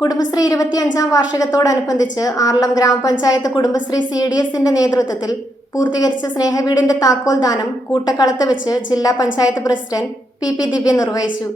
കുടുംബശ്രീ ഇരുപത്തിയഞ്ചാം വാർഷികത്തോടനുബന്ധിച്ച് ആർളം ഗ്രാമപഞ്ചായത്ത് കുടുംബശ്രീ സി ഡി എസിന്റെ നേതൃത്വത്തിൽ പൂർത്തീകരിച്ച സ്നേഹവീടിന്റെ താക്കോൽ ദാനം കൂട്ടക്കളത്ത് വെച്ച് ജില്ലാ panchayat president P P Divya നിർവഹിച്ചു.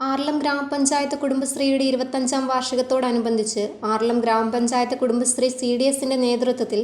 ആർലം ഗ്രാമപഞ്ചായത്ത് കുടുംബശ്രീയുടെ ഇരുപത്തഞ്ചാം വാർഷികത്തോടനുബന്ധിച്ച് ആർലം ഗ്രാമപഞ്ചായത്ത് കുടുംബശ്രീ സി ഡി എസിന്റെ നേതൃത്വത്തിൽ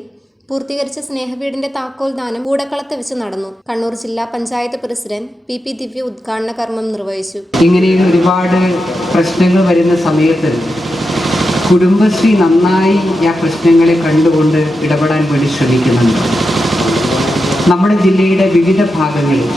പൂർത്തീകരിച്ച സ്നേഹവീടിന്റെ താക്കോൽ ദാനം കൂടക്കളത്ത് വെച്ച് നടന്നു. കണ്ണൂർ ജില്ലാ panchayat president P P Divya ഉദ്ഘാടന കർമ്മം നിർവഹിച്ചു. ഇങ്ങനെ ഒരുപാട് പ്രശ്നങ്ങൾ വരുന്ന സമയത്ത് കുടുംബശ്രീ നന്നായി ആ പ്രശ്നങ്ങളെ കണ്ടുകൊണ്ട് ഇടപെടാൻ വേണ്ടി ശ്രമിക്കുന്നുണ്ട്. നമ്മുടെ ജില്ലയുടെ വിവിധ ഭാഗങ്ങളിൽ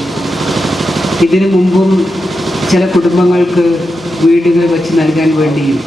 ഇതിനു മുമ്പും ചില കുടുംബങ്ങൾക്ക് വീടുകൾ വെച്ച് നൽകാൻ വേണ്ടിയും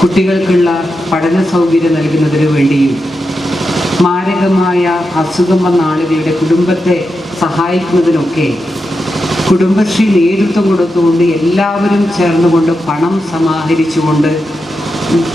കുട്ടികൾക്കുള്ള പഠന സൗകര്യം നൽകുന്നതിന് വേണ്ടിയും മാരകമായ അസുഖം വന്ന ആളുകളുടെ കുടുംബത്തെ സഹായിക്കുന്നതിനൊക്കെ കുടുംബശ്രീ നേതൃത്വം കൊടുത്തുകൊണ്ട് എല്ലാവരും ചേർന്നുകൊണ്ട് പണം സമാഹരിച്ചുകൊണ്ട്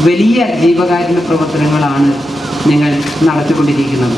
വലിയ ജീവകാരുണ്യ പ്രവർത്തനങ്ങളാണ് നിങ്ങൾ നടത്തിക്കൊണ്ടിരിക്കുന്നത്.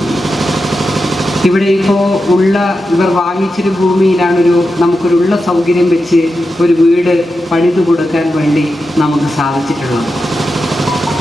ഇവിടെ ഇപ്പോൾ ഉള്ള ഇവർ വാങ്ങിച്ചൊരു ഭൂമിയിലാണൊരു നമുക്കൊരുള്ള സൗകര്യം വെച്ച് ഒരു വീട് പണിതു കൊടുക്കാൻ വേണ്ടി നമുക്ക് സാധിച്ചിട്ടുള്ളത്.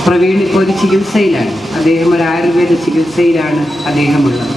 പ്രവീൺ ഇപ്പോൾ ഒരു ചികിത്സയിലാണ്. അദ്ദേഹം ഒരു ആയുർവേദ ചികിത്സയിലാണ് അദ്ദേഹമുള്ളത്.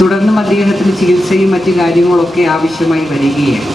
തുടർന്നും അദ്ദേഹത്തിന് ചികിത്സയും മറ്റു കാര്യങ്ങളൊക്കെ ആവശ്യമായി വരികയാണ്.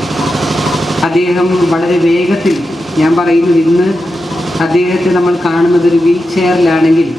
അദ്ദേഹം വളരെ വേഗത്തിൽ ഞാൻ പറയുന്നത് ഇന്ന് അദ്ദേഹത്തെ നമ്മൾ കാണുന്നത് ഒരു വീൽ ചെയറിലാണെങ്കിൽ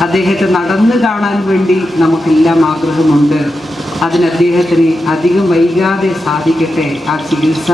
അദ്ദേഹത്തെ നടന്നു കാണാൻ വേണ്ടി നമുക്കെല്ലാം ആഗ്രഹമുണ്ട്. അതിന് അദ്ദേഹത്തിന് അധികം വൈകാതെ സാധിക്കട്ടെ. ആ ചികിത്സ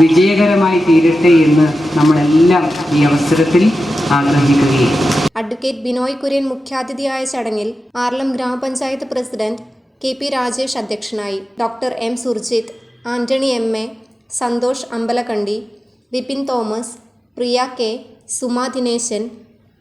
വിജയകരമായി തീരട്ടെ എന്ന് നമ്മളെല്ലാം ഈ അവസരത്തിൽ ആഗ്രഹിക്കുകയും. അഡ്വക്കേറ്റ് ബിനോയ് കുര്യൻ മുഖ്യാതിഥിയായ ചടങ്ങിൽ ആർലം ഗ്രാമപഞ്ചായത്ത് പ്രസിഡന്റ് കെ പി രാജേഷ് അധ്യക്ഷനായി doctor M Surjith Antony M A Santhosh Ambalakandi Vipin Thomas Priya K Suma Dineshan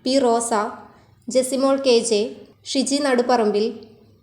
P Rosa Jessymol K J Shiji Naduparambil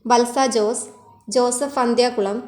Valsa Jose Joseph Anthyakulam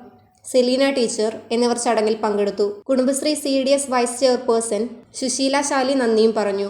Selina teacher എന്നിവർ ചടങ്ങിൽ പങ്കെടുത്തു. Kudumbashree C D S vice chairperson Susheela Shali നന്ദിയും പറഞ്ഞു.